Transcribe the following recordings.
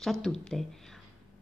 Ciao a tutte!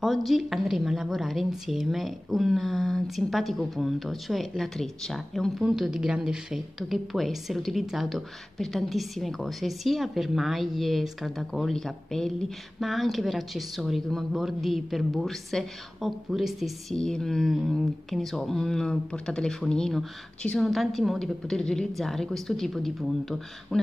Oggi andremo a lavorare insieme un uh, simpatico punto, cioè la treccia. È un punto di grande effetto che può essere utilizzato per tantissime cose, sia per maglie, scaldacolli, cappelli, ma anche per accessori come bordi per borse oppure stessi, um, che ne so, un portatelefonino. Ci sono tanti modi per poter utilizzare questo tipo di punto. Una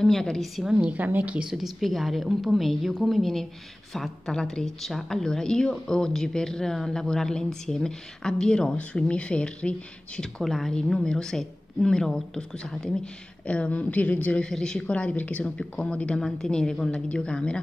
mia carissima amica mi ha chiesto di spiegare un po' meglio come viene fatta la treccia. Allora, io ho oggi per eh, lavorarla insieme avvierò sui miei ferri circolari numero 7 numero 8 scusatemi um, utilizzerò i ferri circolari perché sono più comodi da mantenere con la videocamera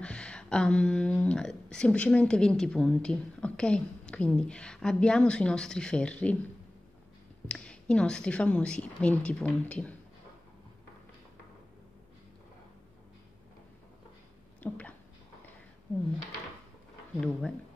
um, semplicemente 20 punti ok? Quindi abbiamo sui nostri ferri i nostri famosi 20 punti. 1 2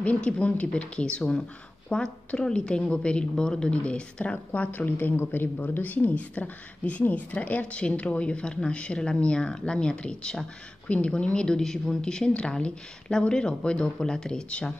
20 punti perché sono 4 li tengo per il bordo di destra, 4 li tengo per il bordo sinistra, di sinistra e al centro voglio far nascere la mia, la mia treccia. Quindi con i miei 12 punti centrali lavorerò poi dopo la treccia.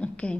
Ok?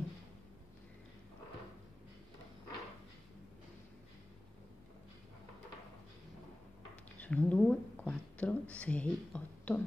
Sono 2, 4, 6, 8,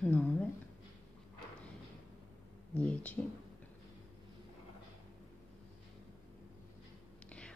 9, 10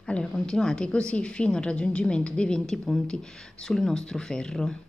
allora continuate così fino al raggiungimento dei 20 punti sul nostro ferro.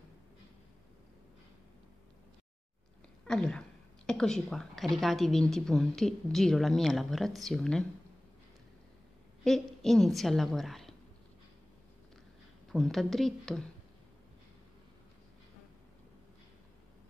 Allora eccoci qua caricati i 20 punti giro la mia lavorazione e inizio a lavorare. Punta dritto.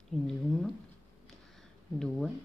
Quindi 1 2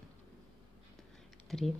3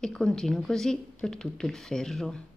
e continuo così per tutto il ferro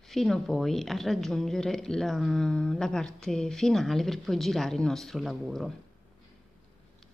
fino poi a raggiungere la, la parte finale per poi girare il nostro lavoro.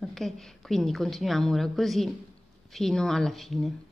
Ok? Quindi continuiamo ora così fino alla fine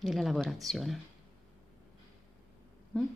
della lavorazione. Mm?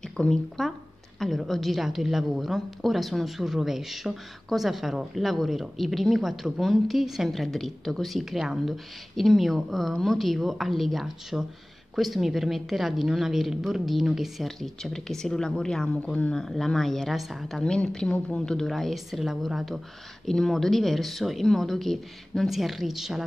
eccomi qua allora, ho girato il lavoro, ora sono sul rovescio, cosa farò? Lavorerò i primi quattro punti sempre a dritto, così creando il mio uh, motivo a legaccio. Questo mi permetterà di non avere il bordino che si arriccia, perché se lo lavoriamo con la maglia rasata, almeno il primo punto dovrà essere lavorato in modo diverso, in modo che non si arriccia la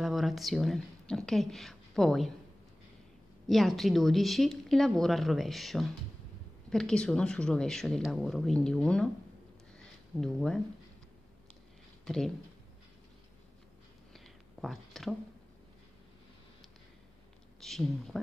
lavorazione. Ok? Poi gli altri 12 li lavoro al rovescio perché sono sul rovescio del lavoro quindi 1 2 3 4 5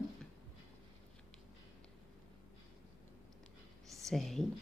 6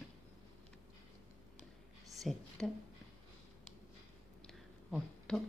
7 8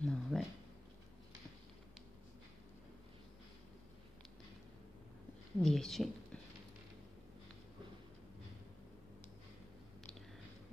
9 10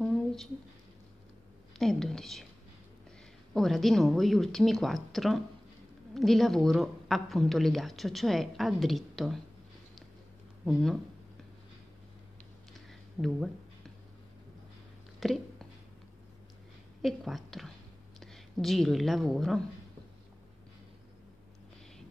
11 e 12 ora di nuovo gli ultimi 4 li lavoro a punto legaccio cioè a dritto. 1 2 3 e 4 giro il lavoro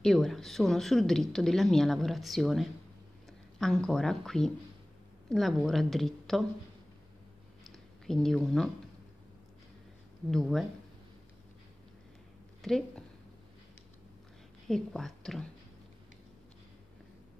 e ora sono sul dritto della mia lavorazione. Ancora qui lavoro a dritto quindi 1 2 3 e 4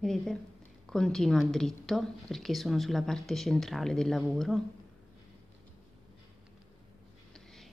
vedete? Continuo a dritto perché sono sulla parte centrale del lavoro.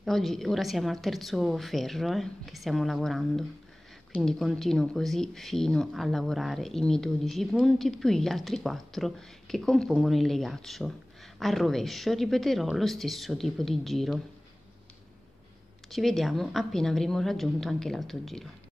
E oggi ora siamo al terzo ferro eh, che stiamo lavorando. Quindi continuo così fino a lavorare i miei 12 punti più gli altri 4 che compongono il legaccio al rovescio ripeterò lo stesso tipo di giro. Ci vediamo appena avremo raggiunto anche l'altro giro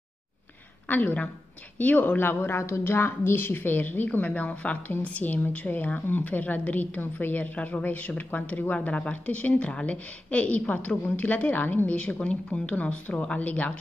allora io ho lavorato già 10 ferri come abbiamo fatto insieme, cioè un ferro a dritto e un ferro a rovescio per quanto riguarda la parte centrale e i quattro punti laterali invece con il punto nostro a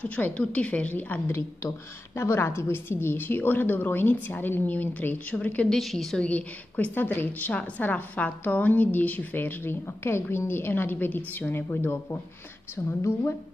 cioè tutti i ferri a dritto. Lavorati questi 10, ora dovrò iniziare il mio intreccio perché ho deciso che questa treccia sarà fatta ogni 10 ferri, ok? Quindi è una ripetizione poi dopo. Sono 2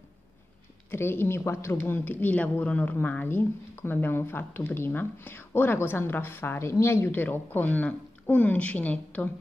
3 i miei quattro punti li lavoro normali come abbiamo fatto prima. Ora cosa andrò a fare? Mi aiuterò con un uncinetto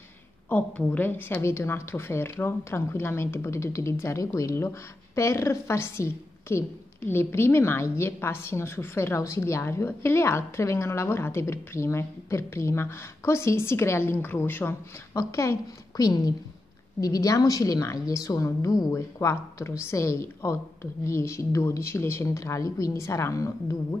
oppure se avete un altro ferro tranquillamente potete utilizzare quello per far sì che le prime maglie passino sul ferro ausiliario e le altre vengano lavorate per, prime, per prima. Così si crea l'incrocio ok? Quindi Dividiamoci le maglie, sono 2, 4, 6, 8, 10, 12 le centrali, quindi saranno 2,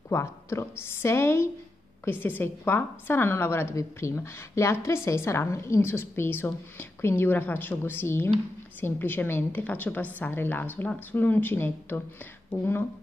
4, 6, queste 6 qua saranno lavorate per prima, le altre 6 saranno in sospeso, quindi ora faccio così, semplicemente faccio passare l'asola sull'uncinetto, 1,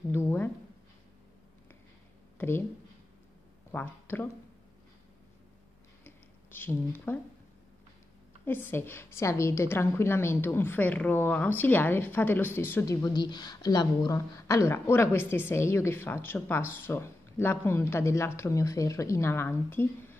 2, 3, 4, 5, e se, se avete tranquillamente un ferro ausiliare fate lo stesso tipo di lavoro. Allora ora queste 6 io che faccio? Passo la punta dell'altro mio ferro in avanti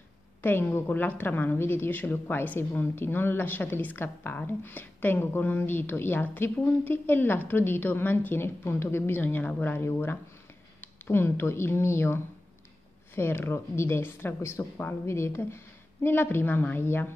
tengo con l'altra mano vedete io ce li ho qua i sei punti non lasciateli scappare. Tengo con un dito gli altri punti e l'altro dito mantiene il punto che bisogna lavorare ora. Punto il mio ferro di destra questo qua lo vedete nella prima maglia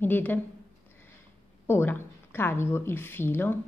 vedete ora carico il filo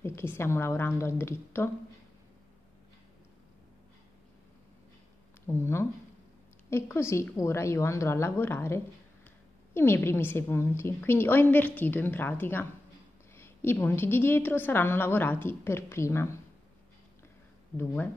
perché stiamo lavorando al dritto. 1 e così ora io andrò a lavorare i miei primi sei punti. Quindi ho invertito in pratica. I punti di dietro saranno lavorati per prima. 2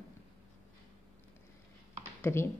3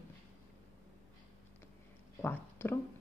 4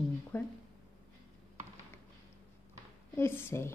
5 e 6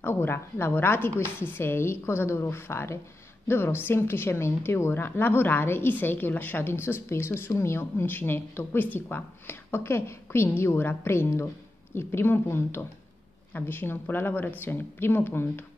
ora lavorati questi 6 cosa dovrò fare? Dovrò semplicemente ora lavorare i 6 che ho lasciato in sospeso sul mio uncinetto questi qua ok? Quindi ora prendo il primo punto avvicino un po' la lavorazione primo punto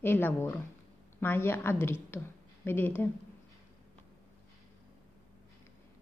e lavoro. Maglia a dritto vedete?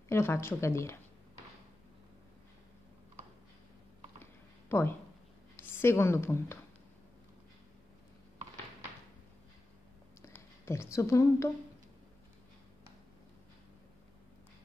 E lo faccio cadere poi secondo punto. Terzo punto.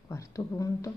Quarto punto.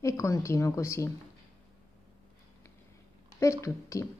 E continuo così. Per tutti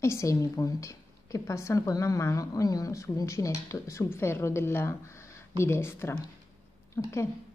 i semi punti che passano poi man mano ognuno sull'uncinetto sul ferro della, di destra. Ok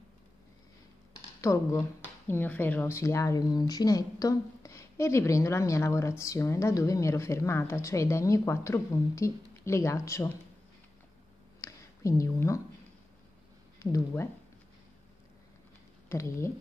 tolgo il mio ferro ausiliario in uncinetto e riprendo la mia lavorazione da dove mi ero fermata, cioè dai miei quattro punti legaccio. Quindi 1, 2, 3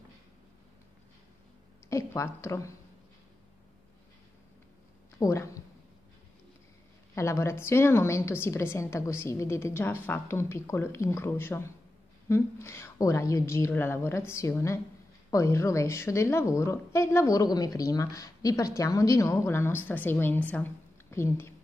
e 4. Ora, la lavorazione al momento si presenta così, vedete già ha fatto un piccolo incrocio? Ora io giro la lavorazione, ho il rovescio del lavoro e lavoro come prima. Ripartiamo di nuovo con la nostra sequenza. Quindi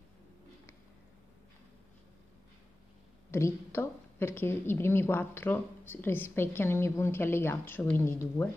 dritto perché i primi quattro rispecchiano i miei punti a legaccio, quindi 2,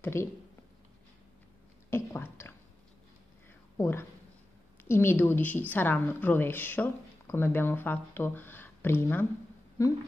3 e 4. Ora i miei 12 saranno rovescio, come abbiamo fatto prima. Mm?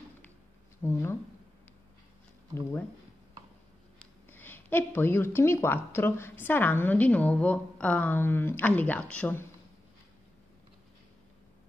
1 2 e poi gli ultimi 4 saranno di nuovo um, a legaccio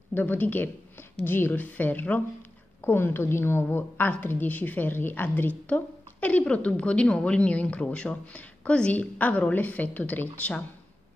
dopodiché giro il ferro conto di nuovo altri 10 ferri a dritto e riproduco di nuovo il mio incrocio. Così avrò l'effetto treccia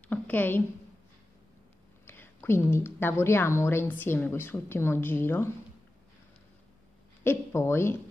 ok? Quindi lavoriamo ora insieme quest'ultimo giro e poi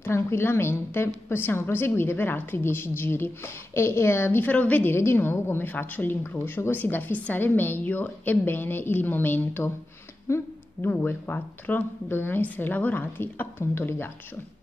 tranquillamente possiamo proseguire per altri 10 giri. E eh, vi farò vedere di nuovo come faccio l'incrocio così da fissare meglio e bene il momento. Mm? 2 4 devono essere lavorati appunto legaccio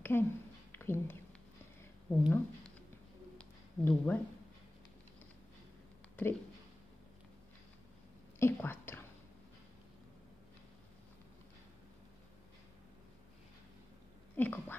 ok? Quindi 1 2 3 e 4 ecco qua.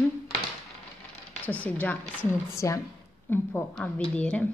Mm? so se già si inizia un po' a vedere.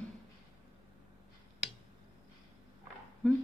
Mm?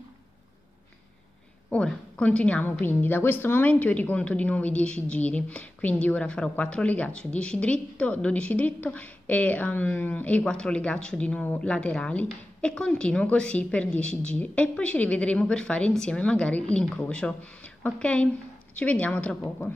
ora continuiamo quindi. Da questo momento io riconto di nuovo i 10 giri. Quindi ora farò 4 legaccio 10 dritto 12 dritto e, um, e 4 legaccio di nuovo laterali. E continuo così per 10 giri. E poi ci rivedremo per fare insieme magari l'incrocio. Ok ci vediamo tra poco.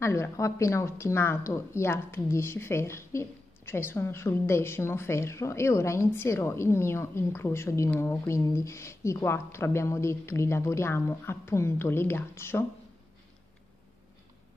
Allora, ho appena ottimato gli altri 10 ferri, cioè sono sul decimo ferro e ora inizierò il mio incrocio di nuovo, quindi i 4 abbiamo detto li lavoriamo a punto legaccio.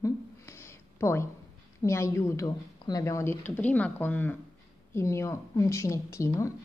Mm? Poi mi aiuto, come abbiamo detto prima, con il mio uncinettino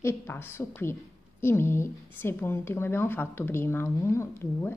e passo qui i miei 6 punti come abbiamo fatto prima. 1 2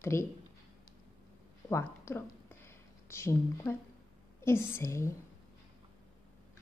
3 4 5 e 6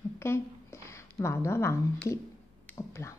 ok? Vado avanti. Opla.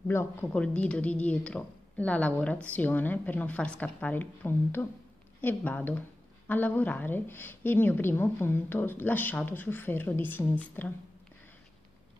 Blocco col dito di dietro la lavorazione per non far scappare il punto e vado a lavorare il mio primo punto lasciato sul ferro di sinistra.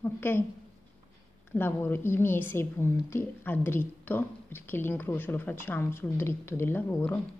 Ok lavoro i miei sei punti a dritto perché l'incrocio lo facciamo sul dritto del lavoro.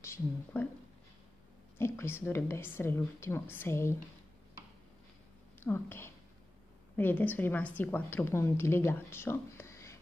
5 e questo dovrebbe essere l'ultimo 6 ok. Vedete sono rimasti quattro punti legaccio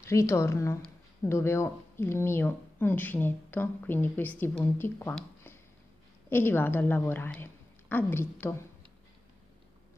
ritorno dove ho il mio uncinetto quindi questi punti qua e li vado a lavorare. A dritto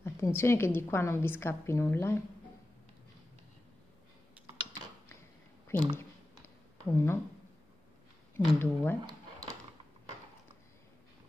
attenzione che di qua non vi scappi nulla eh. quindi 1 2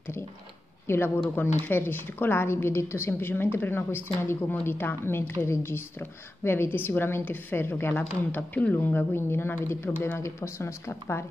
3 io lavoro con i ferri circolari vi ho detto semplicemente per una questione di comodità mentre registro. Voi avete sicuramente il ferro che ha la punta più lunga quindi non avete il problema che possono scappare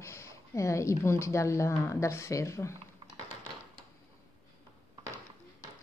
eh, i punti dal, dal ferro.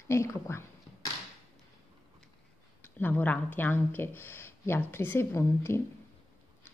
Ecco qua lavorati anche gli altri sei punti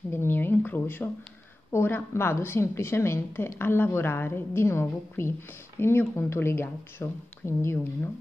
del mio incrocio ora vado semplicemente a lavorare di nuovo qui il mio punto legaccio quindi 1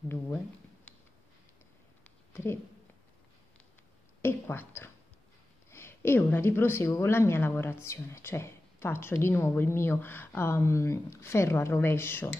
2 3 e 4 e ora riproseguo con la mia lavorazione cioè faccio di nuovo il mio um, ferro a rovescio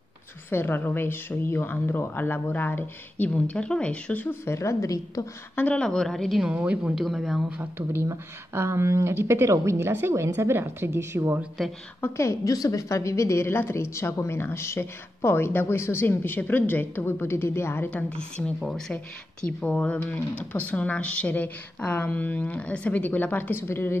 sul ferro a rovescio io andrò a lavorare i punti a rovescio, sul ferro a dritto andrò a lavorare di nuovo i punti come abbiamo fatto prima. Um, ripeterò quindi la sequenza per altre 10 volte, ok? Giusto per farvi vedere la treccia come nasce. Poi da questo semplice progetto voi potete ideare tantissime cose, tipo um, possono nascere, um, sapete, quella parte superiore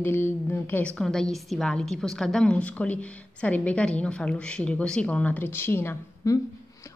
del, che escono dagli stivali, tipo scaldamuscoli, sarebbe carino farlo uscire così con una treccina. Hm?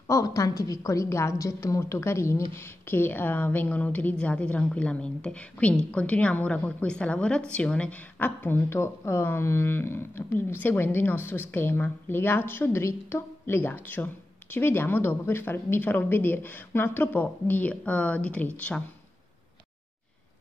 Ho tanti piccoli gadget molto carini che uh, vengono utilizzati tranquillamente. Quindi continuiamo ora con questa lavorazione appunto um, seguendo il nostro schema legaccio dritto legaccio. Ci vediamo dopo per far, vi farò vedere un altro po' di, uh, di treccia.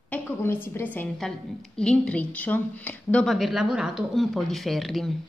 Ecco come si presenta l'intreccio dopo aver lavorato un po' di ferri.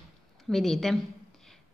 Vedete?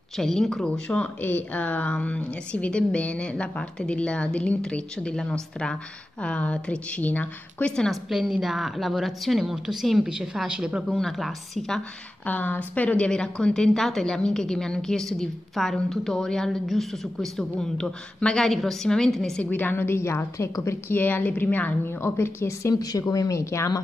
C'è l'incrocio e uh, si vede bene la parte del, dell'intreccio della nostra uh, treccina. Questa è una splendida lavorazione molto semplice, facile, proprio una classica. Uh, spero di aver accontentato le amiche che mi hanno chiesto di fare un tutorial giusto su questo punto. Magari prossimamente ne seguiranno degli altri. Ecco, per chi è alle prime armi o per chi è semplice come me che ama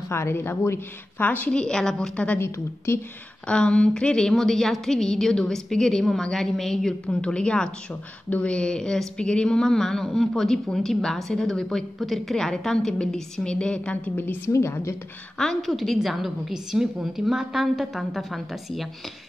fare dei lavori facili e alla portata di tutti. Um, creeremo degli altri video dove spiegheremo magari meglio il punto legaccio, dove eh, spiegheremo man mano un po' di punti base da dove poi poter creare tante bellissime idee, tanti bellissimi gadget, anche utilizzando pochissimi punti, ma tanta tanta fantasia.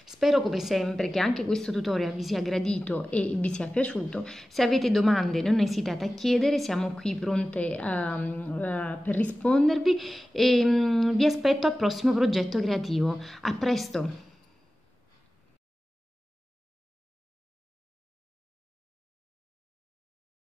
Spero come sempre che anche questo tutorial vi sia gradito e vi sia piaciuto. Se avete domande non esitate a chiedere, siamo qui pronte uh, uh, per rispondervi e um, vi aspetto al prossimo progetto creativo. A presto!